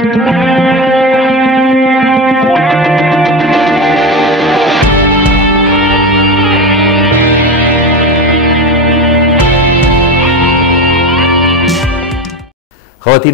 ख़वान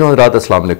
हजरात असलम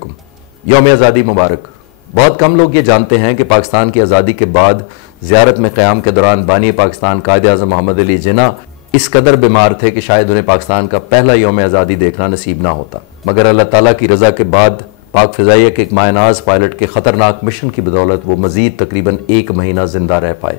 योम आज़ादी मुबारक। बहुत कम लोग ये जानते हैं कि पाकिस्तान की आज़ादी के बाद ज़्यारत में क़्याम के दौरान बानी पाकिस्तान कायद अजम मोहम्मद अली जिना इस कदर बीमार थे कि शायद उन्हें पाकिस्तान का पहला योम आज़ादी देखना नसीब ना होता। मगर अल्लाह ताला की रज़ा के बाद पाक फ़िज़ाइया के एक मायनाज पायलट के ख़तरनाक मिशन की बदौलत वो मज़ीद तकरीबन एक महीना ज़िंदा रह पाए।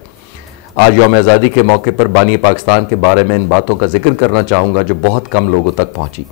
आज योम आज़ादी के मौके पर बानी पाकिस्तान के बारे में इन बातों का ज़िक्र करना चाहूँगा जो बहुत कम लोगों तक पहुँची।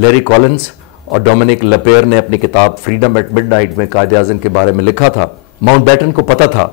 लेरी कॉलिन्स और डोमिनिक लपेयर ने अपनी किताब फ्रीडम एट मिड नाइट में कायद अजम के बारे में लिखा था। माउंट बैटन को पता था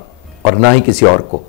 और ना ही किसी और को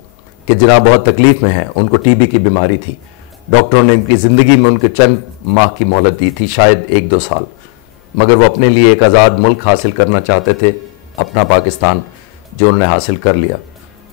कि जनाब बहुत तकलीफ़ में हैं, उनको टीबी की बीमारी थी। डॉक्टरों ने उनकी ज़िंदगी में उनके चंद माह की मोहलत दी थी, शायद एक दो साल। मगर वो अपने लिए एक आज़ाद मुल्क हासिल करना चाहते थे, अपना पाकिस्तान जो उन्होंने हासिल कर लिया।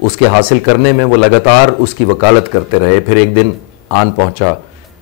उसके हासिल करने में वो लगातार उसकी वकालत करते रहे। फिर एक दिन आन पहुँचा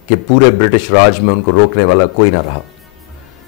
कि पूरे ब्रिटिश राज में उनको रोकने वाला कोई ना रहा।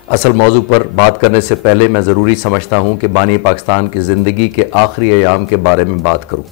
असल मौजू पर बात करने से पहले मैं ज़रूरी समझता हूँ कि बानी पाकिस्तान की ज़िंदगी के आखिरी अयाम के बारे में बात करूँ।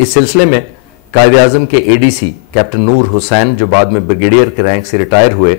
इस सिलसिले में कायद अजम के A D C captain Noor Hussain, जो बाद में ब्रिगेडियर के रैंक से रिटायर हुए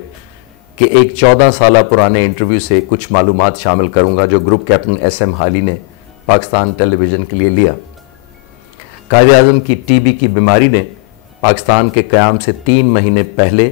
कि एक चौदह साल पुराने इंटरव्यू से कुछ मालूम शामिल करूँगा जो ग्रुप कैप्टन एस एम हाली ने पाकिस्तान टेलीविज़न के लिए लिया। कायद अजम की टी बी की बीमारी ने पाकिस्तान के क़्याम से तीन महीने पहले,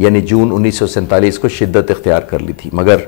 यानी जून उन्नीस को शिद्दत इख्तियार कर ली थी। मगर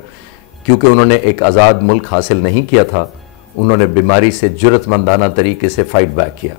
क्योंकि उन्होंने एक आज़ाद मुल्क हासिल नहीं किया था, उन्होंने बीमारी से जरूरतमंदाना तरीके से फ़ाइट बैक किया।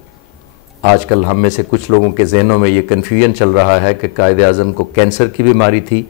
आजकल हम में से कुछ लोगों के जहनों में ये कन्फ्यूज़न चल रहा है कि कायद अज़म को कैंसर की बीमारी थी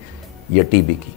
या टीबी की।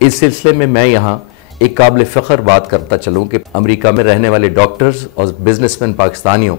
इस सिलसिले में मैं यहाँ एक काबिल फ़ख्र बात करता चलूँ कि अमेरिका में रहने वाले डॉक्टर्स और बिजनेसमैन पाकिस्तानियों,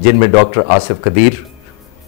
जिनमें डॉक्टर आसिफ कदीर,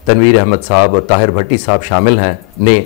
तनवीर अहमद साहब और ताहिर भट्टी साहब शामिल हैं, ने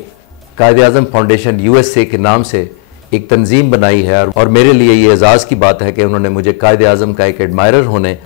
कायद अजम फाउंडेशन यूएसए के नाम से एक तंजीम बनाई है और मेरे लिए ये एजाज़ की बात है कि उन्होंने मुझे कायद अजम का एक एडमायर होने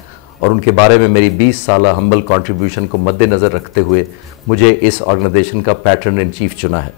और उनके बारे में मेरी 20 साल हम्बल कंट्रीब्यूशन को मद्देनज़र रखते हुए मुझे इस ऑर्गेनाइजेशन का पैटर्न इन चीफ चुना है।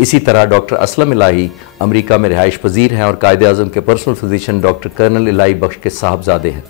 इसी तरह डॉक्टर असलम इलाही अमेरिका में रिहाइश पजीर हैं और कायद अजम के personal physician doctor colonel Ilahi Bakhsh के साहबजादे हैं।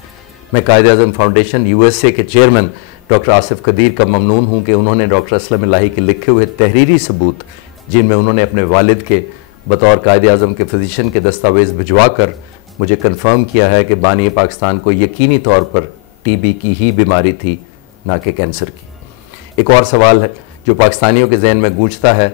मैं कायद अजम फाउंडेशन यूएसए के चेयरमैन डॉक्टर आसिफ कदीर का ममनून हूँ कि उन्होंने डॉक्टर असलम लाही के लिखे हुए तहरीरी सबूत, जिनमें उन्होंने अपने वालिद के बतौर कायद अज़म के फिजिशन के दस्तावेज़ भिजवा कर मुझे कन्फर्म किया है कि बानी पाकिस्तान को यकीनी तौर पर टी बी की ही बीमारी थी, ना कि कैंसर की। एक और सवाल है, जो पाकिस्तानियों के जहन में गूंजता है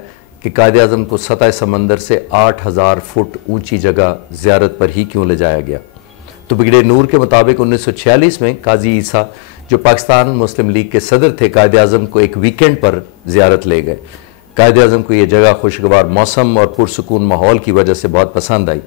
कि कायद अज़म को सतह समंदर से आठ हज़ार फुट ऊँची जगह ज़्यारत पर ही क्यों ले जाया गया? तो बिगड़े नूर के मुताबिक उन्नीस सौ छियालीस में काजी ईसा, जो पाकिस्तान मुस्लिम लीग के सदर थे कायद अजम को एक वीकेंड पर जियारत ले गए। कायद अजम को यह जगह खुशगवार मौसम और पुरसकून माहौल की वजह से बहुत पसंद आई।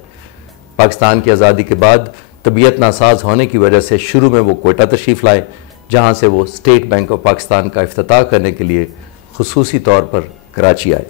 पाकिस्तान की आज़ादी के बाद तबीयत नासाज होने की वजह से शुरू में वो कोयटा तशरीफ़ लाए, जहाँ से वो स्टेट बैंक ऑफ़ पाकिस्तान का अफ्ताह करने के लिए खसूसी तौर पर कराची आए।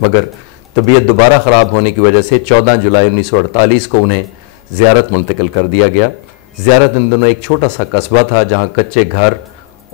मगर तबीयत दोबारा ख़राब होने की वजह से 14 जुलाई 1948 को उन्हें ज़्यारत मुंतकिल कर दिया गया। ज़्यारत इन दोनों एक छोटा सा कस्बा था, जहाँ कच्चे घर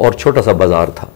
और छोटा सा बाज़ार था,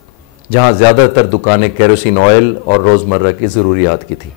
जहाँ ज़्यादातर दुकानें केरोसिन ऑयल और रोज़मर्रा की ज़रूरियात की थी।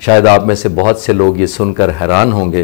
शायद आप में से बहुत से लोग ये सुनकर हैरान होंगे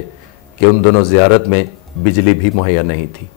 कि उन दोनों ज़्यारत में बिजली भी मुहैया नहीं थी।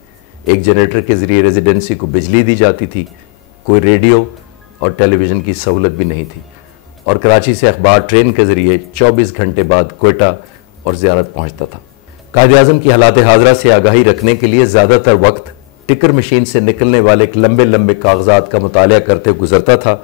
एक जनरेटर के ज़रिए रेजिडेंसी को बिजली दी जाती थी, कोई रेडियो और टेलीविज़न की सहूलत भी नहीं थी। और कराची से अखबार ट्रेन के ज़रिए 24 घंटे बाद कोयटा और ज़्यारत पहुँचता था। कायद अजम की हालात हाजरा से आगाही रखने के लिए ज़्यादातर वक्त टिकर मशीन से निकलने वाले एक लंबे लंबे कागजात का मुताल करते गुजरता था।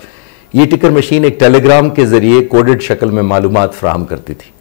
ये टिकर मशीन एक टेलीग्राम के ज़रिए कोडेड शक्ल में मालूम फ्राहम करती थी।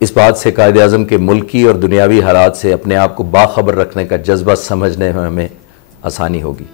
इस बात से कायद अजम के मुल्की और दुनियावी हालात से अपने आप को बाखबर रखने का जज्बा समझने में हमें आसानी होगी।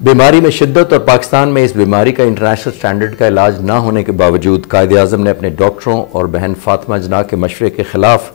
बीमारी में शिद्दत और पाकिस्तान में इस बीमारी का इंटरनेशनल स्टैंडर्ड का इलाज ना होने के बावजूद कायद अजम ने अपने डॉक्टरों और बहन फातमा जना के मशवरे के ख़िलाफ़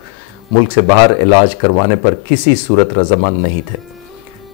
मुल्क से बाहर इलाज करवाने पर किसी सूरत रजामंद नहीं थे।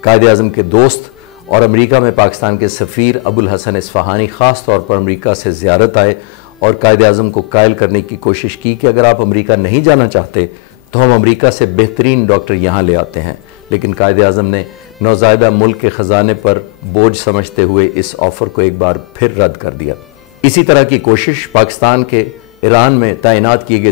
कायद अजम के दोस्त और अमरीका में पाकिस्तान के सफ़ीर अबुल हसन इसफ़ानी ख़ास तौर पर अमरीका से ज़्यारत आए और कायद अजम को कायल करने की कोशिश की कि अगर आप अमरीका नहीं जाना चाहते तो हम अमरीका से बेहतरीन डॉक्टर यहाँ ले आते हैं। लेकिन कायद अजम ने नौजायदा मुल्क के ख़जाने पर बोझ समझते हुए इस ऑफ़र को एक बार फिर रद्द कर दिया। इसी तरह की कोशिश पाकिस्तान के ईरान में तैनात किए गए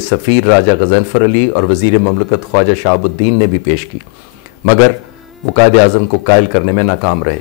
सफ़ीर राजा गजनफर अली और वज़ीर ममलकत ख्वाजा शाहबुद्दीन ने भी पेश की। मगर वो कायद अज़म को कायल करने में नाकाम रहे।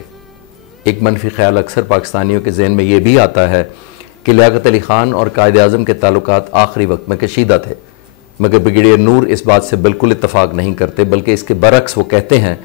एक मनफी ख्याल अक्सर पाकिस्तानियों के जहन में यह भी आता है कि लियात अली ख़ान और कायद अज़म के ताल्लुक आखिरी वक्त में कशीदा थे। मगर ब्रिगेडियर नूर इस बात से बिल्कुल इतफाक़ नहीं करते, बल्कि इसके बरक्स वो कहते हैं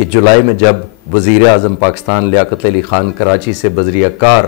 कि जुलाई में जब वज़ी अजम पाकिस्तान लियाकत अली ख़ान कराची से बजरिया कार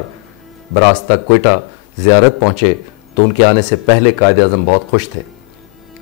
बरास्ता कोयटा ज़्यारत पहुँचे तो उनके आने से पहले कायद अजम बहुत खुश थे।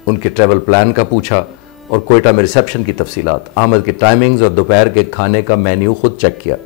उनके ट्रैवल प्लान का पूछा और कोयटा में रिसेप्शन की तफसीत आमद के टाइमिंग्स और दोपहर के खाने का मेन्यू खुद चेक किया।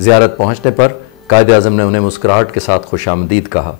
ज़्यारत पहुँचने पर कायद अजम ने उन्हें मुस्कुराहट के साथ खुश आमदीद कहा।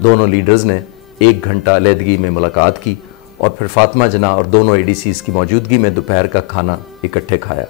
दोनों लीडर्स ने एक घंटा अलहदगी में मुलाकात की और फिर फातिमा जना और दोनों ए की मौजूदगी में दोपहर का खाना इकट्ठे खाया।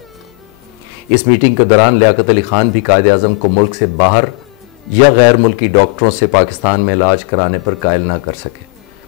इस मीटिंग के दौरान लियाकत अली ख़ान भी कायद अजम को मुल्क से बाहर या गैर मुल्की डॉक्टरों से पाकिस्तान में इलाज कराने पर कायल ना कर सके।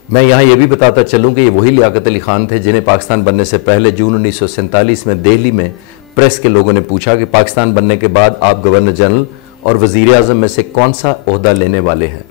मैं यहाँ ये भी बताता चलूँ कि ये वही लियाकत अली ख़ान थे जिन्हें पाकिस्तान बनने से पहले जून उन्नीस में दिल्ली में प्रेस के लोगों ने पूछा कि पाकिस्तान बनने के बाद आप गवर्नर जनरल और वज़ी अजम में से कौन सा अहदा लेने वाले हैं?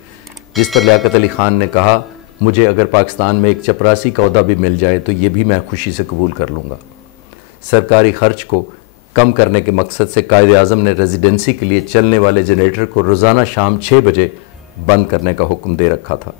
जिस पर लियाकत अली ख़ान ने कहा मुझे अगर पाकिस्तान में एक चपरासी का अहदा भी मिल जाए तो ये भी मैं खुशी से कबूल कर लूँगा। सरकारी खर्च को कम करने के मकसद से कायद अज़म ने रेजिडेंसी के लिए चलने वाले जनरेटर को रोज़ाना शाम छः बजे बंद करने का हुक्म दे रखा था।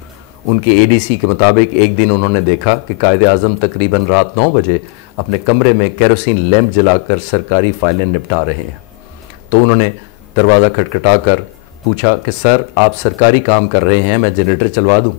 उनके एडीसी के मुताबिक एक दिन उन्होंने देखा कि कायद अज़म तकरीबन रात नौ बजे अपने कमरे में केरोसिन लैंप जलाकर सरकारी फाइलें निपटा रहे हैं। तो उन्होंने दरवाज़ा खटखटा कर पूछा कि, सर, आप सरकारी काम कर रहे हैं, मैं जनरेटर चलवा दूँ?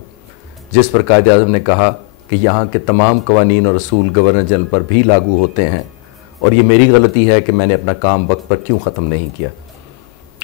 जिस पर कायद अजम ने कहा कि यहाँ के तमाम कवानीन और रसूल गवर्नर जनरल पर भी लागू होते हैं और ये मेरी गलती है कि मैंने अपना काम वक्त पर क्यों ख़त्म नहीं किया।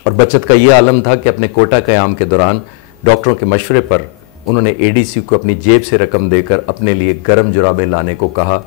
और बचत का ये आलम था कि अपने कोटा क़्याम के दौरान डॉक्टरों के मशवरे पर उन्होंने एडीसी को अपनी जेब से रकम देकर अपने लिए गर्म जुराबें लाने को कहा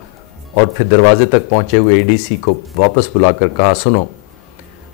और फिर दरवाजे तक पहुँचे हुए एडीसी को वापस बुलाकर कहा, सुनो,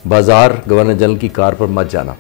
बाज़ार गवर्नर जनरल की कार पर मत जाना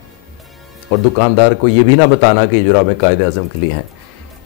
और दुकानदार को ये भी ना बताना कि जुराबें कायद अज़म के लिए हैं।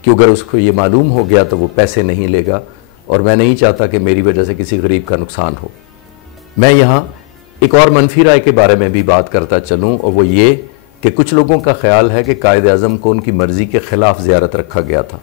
कि अगर उसको ये मालूम हो गया तो वो पैसे नहीं लेगा और मैं नहीं चाहता कि मेरी वजह से किसी गरीब का नुकसान हो। मैं यहाँ एक और मनफी राय के बारे में भी बात करता चलूँ और वो ये कि कुछ लोगों का ख्याल है कि कायद अज़म को उनकी मर्ज़ी के ख़िलाफ़ ज़्यारत रखा गया था।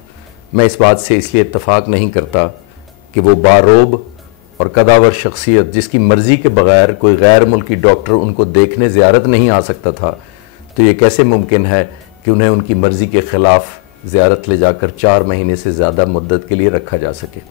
मैं इस बात से इसलिए इतफ़ाक़ नहीं करता कि वो बारोब और कदावर शख्सियत जिसकी मर्ज़ी के बगैर कोई गैर मुल्की डॉक्टर उनको देखने ज़्यारत नहीं आ सकता था तो ये कैसे मुमकिन है कि उन्हें उनकी मर्ज़ी के ख़िलाफ़ ज़्यारत ले जाकर चार महीने से ज़्यादा मुद्दत के लिए रखा जा सके।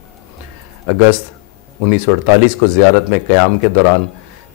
अगस्त उन्नीस सौ अड़तालीस को ज़्यारत में क़्याम के दौरान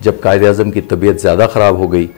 जब कायद अज़म की तबीयत ज़्यादा ख़राब हो गई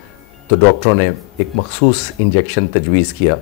तो डॉक्टरों ने एक मखसूस इंजेक्शन तजवीज़ किया,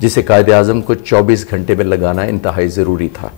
जिसे कायद अज़म को 24 घंटे में लगाना इंतहाई ज़रूरी था।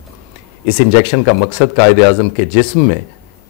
इस इंजेक्शन का मकसद कायद अज़म के जिस्म में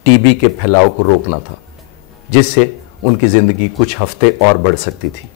टीबी के फैलाव को रोकना था, जिससे उनकी ज़िंदगी कुछ हफ़्ते और बढ़ सकती थी।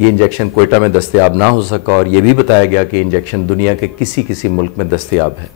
ये इंजेक्शन कोयटा में दस्तियाब ना हो सका और यह भी बताया गया कि इंजेक्शन दुनिया के किसी किसी मुल्क में दस्तियाब है।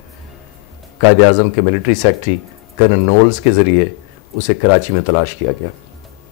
कायद अज़म के मिलिट्री सेक्रेटरी कर्नल नोल्स के ज़रिए उसे कराची में तलाश किया गया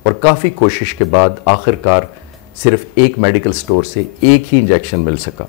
और काफ़ी कोशिश के बाद आखिरकार सिर्फ़ एक मेडिकल स्टोर से एक ही इंजेक्शन मिल सका।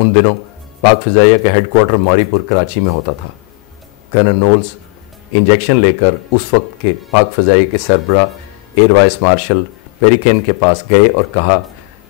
उन दिनों पाक फ़िज़ाइया का हेडकोार्टर मौरीपुर कराची में होता था। कर्नल नोल्स इंजेक्शन लेकर उस वक्त के पाक फ़िज़ाइया के सरबरा एयर वाइस मार्शल पेरिकेन के पास गए और कहा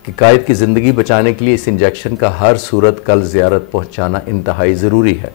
कि कायद की ज़िंदगी बचाने के लिए इस इंजेक्शन का हर सूरत कल ज़्यारत पहुँचाना इंतहाई ज़रूरी है।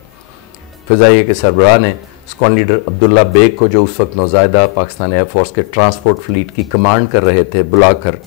फ़िज़ाइया के सरबराह ने स्कॉन लीडर अब्दुल्ला बेग को, जो उस वक्त नौजायदा पाकिस्तान एयरफोर्स के ट्रांसपोर्ट फ्लीट की कमांड कर रहे थे, बुलाकर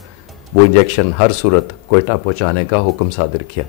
वो इंजेक्शन हर सूरत कोयटा पहुँचाने का हुक्म सादिर किया।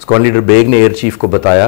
स्कॉन लीडर बेग ने एयर चीफ को बताया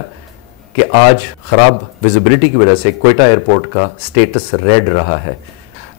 कि आज ख़राब विजिबिलिटी की वजह से कोयटा एयरपोर्ट का स्टेटस रेड रहा है।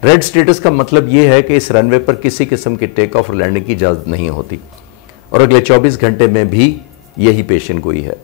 रेड स्टेटस का मतलब ये है कि इस रनवे पर किसी किस्म के टेक ऑफ़ और लैंडिंग की इजाज़त नहीं होती। और अगले 24 घंटे में भी यही पेशन गोई है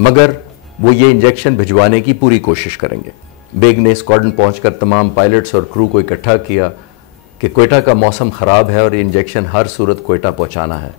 मगर वो ये इंजेक्शन भिजवाने की पूरी कोशिश करेंगे। बेग ने स्क्वाडन पहुंचकर तमाम पायलट्स और क्रू को इकट्ठा किया कि कोयटा का मौसम ख़राब है और इंजेक्शन हर सूरत कोयटा पहुंचाना है।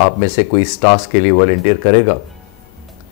आप में से कोई इस टास्क के लिए वॉल्टियर करेगा?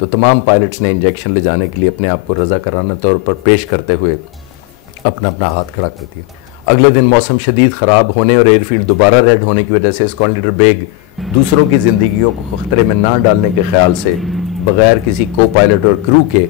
तो तमाम पायलट्स ने इंजेक्शन ले जाने के लिए अपने आप को रजा कराना तौर पर पेश करते हुए अपना अपना हाथ खड़ा कर दिया। अगले दिन मौसम शदीद ख़राब होने और एयरफील्ड दोबारा रेड होने की वजह से स्कॉन्डीडर बेग दूसरों की ज़िंदगियों को ख़तरे में ना डालने के ख्याल से बग़ैर किसी को पायलट और क्रू के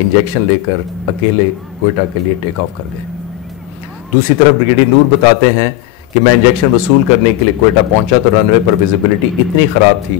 इंजेक्शन लेकर अकेले कोयटा के लिए टेक ऑफ़ कर गए। दूसरी तरफ़ ब्रिगेडियर नूर बताते हैं कि मैं इंजेक्शन वसूल करने के लिए कोयटा पहुँचा तो रनवे पर विजिबिलिटी इतनी ख़राब थी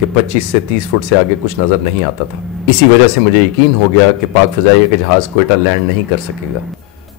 कि 25 से 30 फुट से आगे कुछ नज़र नहीं आता था। इसी वजह से मुझे यकीन हो गया कि पाक फ़जाइया का जहाज़ कोयटा लैंड नहीं कर सकेगा।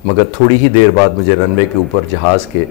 मगर थोड़ी ही देर बाद मुझे रनवे के ऊपर जहाज़ के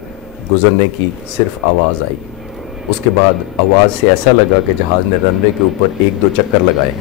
गुजरने की सिर्फ़ आवाज़ आई। उसके बाद आवाज़ से ऐसा लगा कि जहाज़ ने रनवे के ऊपर एक दो चक्कर लगाए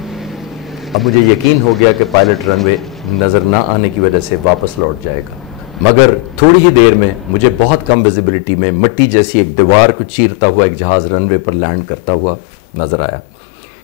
अब मुझे यकीन हो गया कि पायलट रनवे नज़र ना आने की वजह से वापस लौट जाएगा। मगर थोड़ी ही देर में मुझे बहुत कम विजिबिलिटी में मिट्टी जैसी एक दीवार को चीरता हुआ एक जहाज़ रनवे पर लैंड करता हुआ नज़र आया।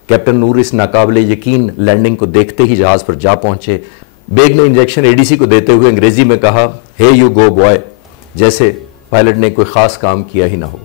कैप्टन नूर इस नाकाबले यकीन लैंडिंग को देखते ही जहाज़ पर जा पहुँचे। बेग ने इंजेक्शन एडीसी को देते हुए अंग्रेज़ी में कहा, हे यू गो बॉय, जैसे पायलट ने कोई ख़ास काम किया ही ना हो।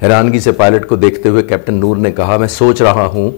हैरानगी से पायलट को देखते हुए कैप्टन नूर ने कहा, मैं सोच रहा हूँ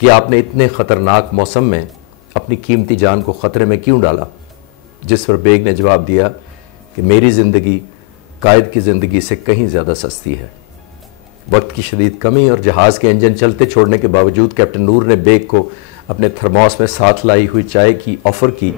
कि आपने इतने ख़तरनाक मौसम में अपनी कीमती जान को ख़तरे में क्यों डाला? जिस पर बेग ने जवाब दिया कि मेरी ज़िंदगी, कायद की ज़िंदगी से कहीं ज़्यादा सस्ती है। वक्त की शदीद कमी और जहाज़ के इंजन चलते छोड़ने के बावजूद कैप्टन नूर ने बेग को अपने थर्मोस में साथ लाई हुई चाय की ऑफ़र की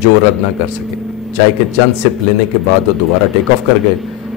जो रद्द ना कर सके। चाय के चंद सिप लेने के बाद वो दोबारा टेक ऑफ़ कर गए।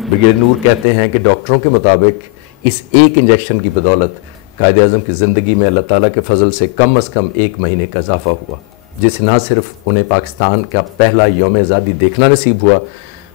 ब्रिगेड नूर कहते हैं कि डॉक्टरों के मुताबिक इस एक इंजेक्शन की बदौलत कायद अजम की ज़िंदगी में अल्लाह ताला के फजल से कम अज़ कम एक महीने का इजाफा हुआ, जिससे ना सिर्फ़ उन्हें पाकिस्तान का पहला योम आज़ादी देखना नसीब हुआ,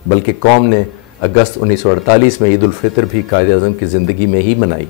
बल्कि कौम ने अगस्त 1948 में ईद फितर भी कायद अजम की ज़िंदगी में ही मनाई।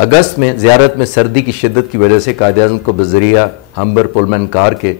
अगस्त में, ज़्यारत में सर्दी की शिद्दत की वजह से कायद अजम को बजरिया, हम्बर, पुलमैन कार के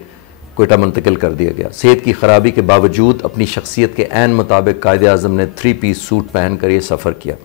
कोयटा मुंतकिल कर दिया गया। सेहत की खराबी के बावजूद अपनी शख्सियत के एन मुताबिक कायद अजम ने थ्री पीस सूट पहन कर यह सफ़र किया।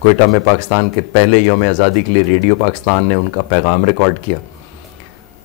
कोयटा में पाकिस्तान के पहले योम आज़ादी के लिए रेडियो पाकिस्तान ने उनका पैगाम रिकॉर्ड किया।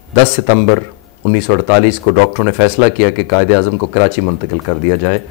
10 सितंबर 1948 को डॉक्टरों ने फैसला किया कि कायद अजम को कराची मुंतकिल कर दिया जाए।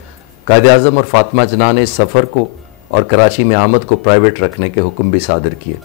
कायद अजम और फातमा जना ने इस सफ़र को और कराची में आमद को प्राइवेट रखने के हुक्म भी सादर किए।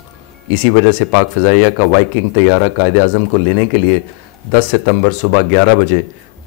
इसी वजह से पाक फ़जाइया का वाइकिंग तैयारा कायद अजम को लेने के लिए 10 सितंबर सुबह 11 बजे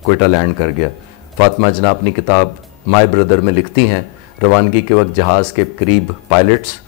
कोयटा लैंड कर गया। फातमा जना अपनी किताब माई ब्रदर में लिखती हैं। रवानगी के वक्त जहाज़ के करीब पायलट्स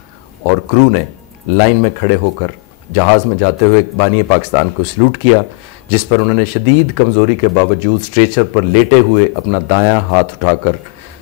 और क्रू ने लाइन में खड़े होकर जहाज़ में जाते हुए बानी पाकिस्तान को सल्यूट किया, जिस पर उन्होंने शदीद कमज़ोरी के बावजूद स्ट्रेचर पर लेटे हुए अपना दायां हाथ उठाकर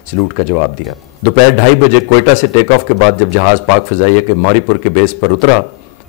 सल्यूट का जवाब दिया। दोपहर ढाई बजे कोयटा से टेक ऑफ़ के बाद जब जहाज़ पाक फ़जाइया के मौरीपुर के बेस पर उतरा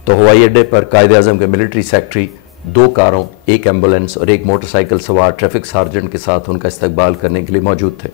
तो हवाई अड्डे पर कायद अजम के मिलिट्री सेक्रेटरी, दो कारों, एक एंबुलेंस और एक मोटरसाइकिल सवार ट्रैफ़िक सार्जेंट के साथ उनका इस्तकबाल करने के लिए मौजूद थे।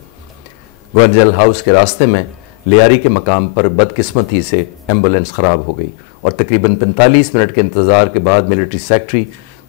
गवर्नजल हाउस के रास्ते में लियारी के मकाम पर बदकिस्मती से एंबुलेंस ख़राब हो गई और तकरीबन 45 मिनट के इंतज़ार के बाद मिलिट्री सेक्रेटरी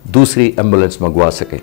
दूसरी एंबुलेंस मंगवा सके।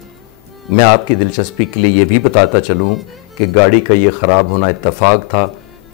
मैं आपकी दिलचस्पी के लिए ये भी बताता चलूँ कि गाड़ी का ये ख़राब होना इतफाक़ था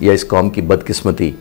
या इस कौम की बदकिस्मती,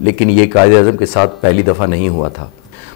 लेकिन ये कायद अजम के साथ पहली दफ़ा नहीं हुआ था।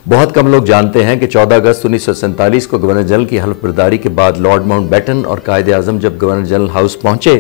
बहुत कम लोग जानते हैं कि 14 अगस्त उन्नीस सौ सैंतालीस को गवर्नर जनरल की हल्फ बर्दारी के बाद लॉर्ड माउंट बैटन और कायद अजम जब गवर्नर जनरल हाउस पहुँचे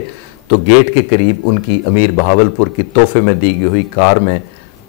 तो गेट के करीब उनकी अमीर बहावलपुर की तोहफे में दी गई हुई कार में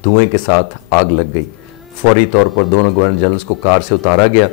धुएँ के साथ आग लग गई। फौरी तौर पर दोनों गवर्नर जनरल्स को कार से उतारा गया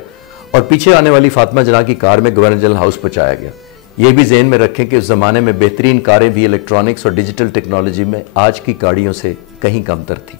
और पीछे आने वाली फातिमा जना की कार में गवर्नर जनरल हाउस पहुँचाया गया। ये भी जहन में रखें कि उस ज़माने में बेहतरीन कारें भी इलेक्ट्रॉनिक्स और डिजिटल टेक्नोलॉजी में आज की गाड़ियों से कहीं कमतर थी।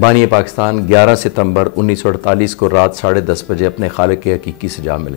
बानी पाकिस्तान 11 सितंबर 1948 को रात साढ़े दस बजे अपने खाल के हकीकी से जा मिले।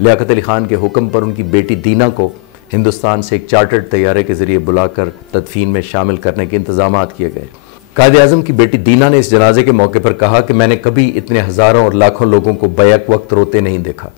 लियाकत अली ख़ान के हुक्म पर उनकी बेटी दीना को हिंदुस्तान से एक चार्टर्ड तैयारे के ज़रिए बुलाकर तदफीन में शामिल करने के इंतज़ाम किए गए। कायद अजम की बेटी दीना ने इस जनाजे के मौके पर कहा कि मैंने कभी इतने हज़ारों और लाखों लोगों को बैक वक्त रोते नहीं देखा।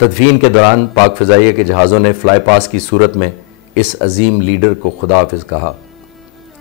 तदफीन के दौरान पाक फ़जाइया के जहाज़ों ने फ्लाई पास की सूरत में इस अजीम लीडर को खुदाफिज कहा।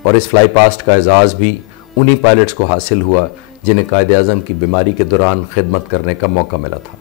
और इस फ्लाई पास्ट का एजाज़ भी उन्हीं पायलट्स को हासिल हुआ, जिन्हें कायद अजम की बीमारी के दौरान खिदमत करने का मौका मिला था।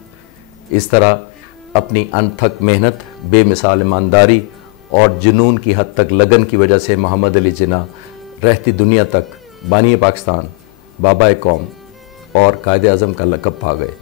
इस तरह, अपनी अनथक मेहनत, बेमिसाल ईमानदारी और जुनून की हद तक लगन की वजह से मोहम्मद अली जिना रहती दुनिया तक बानी पाकिस्तान, बाबा कौम और कायद अजम का लकब पा गए।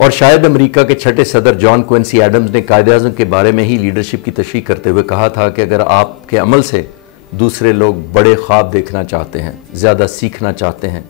और शायद अमेरिका के छठे सदर जॉन क्वेंसी एडम्स ने कायद अजम के बारे में ही लीडरशिप की तशरी करते हुए कहा था कि अगर आपके अमल से दूसरे लोग बड़े ख्वाब देखना चाहते हैं, ज़्यादा सीखना चाहते हैं,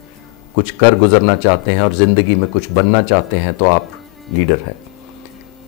कुछ कर गुजरना चाहते हैं और ज़िंदगी में कुछ बनना चाहते हैं तो आप लीडर हैं।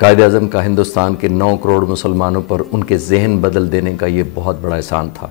कायद अजम का हिंदुस्तान के नौ करोड़ मुसलमानों पर उनके जहन बदल देने का ये बहुत बड़ा एहसान था।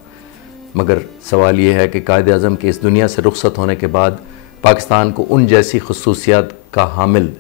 मगर सवाल ये है कि कायद अजम के इस दुनिया से रुखसत होने के बाद पाकिस्तान को उन जैसी खसूसियात का हामिल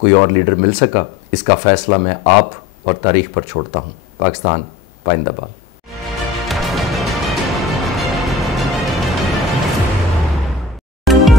कोई और लीडर मिल सका? इसका फ़ैसला मैं आप और तारीख पर छोड़ता हूँ। पाकिस्तान पाइंदाबाद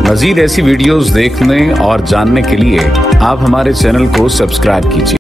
मजीद ऐसी वीडियोस देखने और जानने के लिए आप हमारे चैनल को सब्सक्राइब कीजिए।